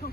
ไม่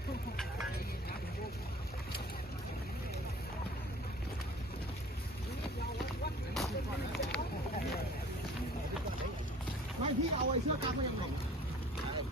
พี่เอาไอ้เชือกกั๊กมายังไง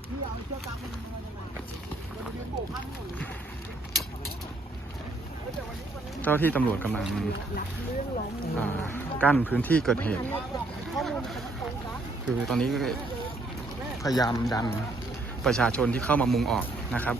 พี่เอาเชือกกั๊กมายังไงมันมีโบกข้างหมดเลยเจ้าที่ตำรวจกำลังกั้นพื้นที่เกิดเหตุ คือตอนนี้พยายามดัน ประชาชนที่เข้ามามุงออกนะครับ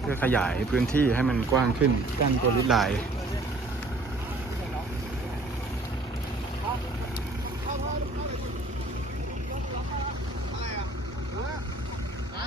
เพื่อขยายพื้นที่ให้มันกว้างขึ้นกั้นตัวลิดลาย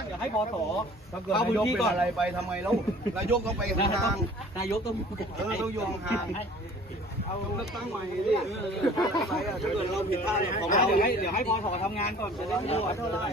เดี๋ยว ให้พอสอถ้าเกิดนายกเป็นอะไรไปทำไมแล้วนายกต้องไปห่างนายกต้องๆเออต้องอยู่ห่างๆเอาเลือกตั้งใหม่ดิอะไรอะถ้าเกิดเราผิดพลาดของเราเดี๋ยวให้เดี๋ยวให้พอสอทำงานก่อนจะได้ไม่รู้เท่าไหร่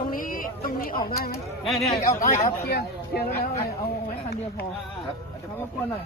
ตรงนี้ตรงนี้ออกได้ไหมเนี่ยเนี่ยเอาได้ครับเคลียร์เคลียร์แล้วแล้วเอาไว้คันเดียวพอเขาก็กวนหน่อย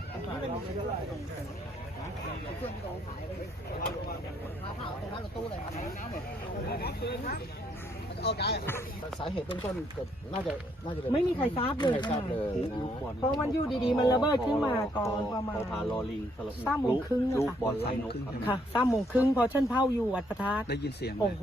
สาเหตุเบื้องต้นเกิดน่าจะน่าจะเป็นไม่มีใครทราบเลยไม่ทราบเลยนะ เพราะมันอยู่ดีๆมันระเบิดขึ้นมาก่อนประมาณพาลอลิงสลับสามโมงครึ่งนะคะ ลูกบอลไล่นกครับค่ะสามโมงครึ่งพอเช่นเผาอยู่วัดประทัดได้ยินเสียงโอ้โห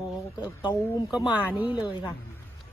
ตูมก็มานี่เลยค่ะ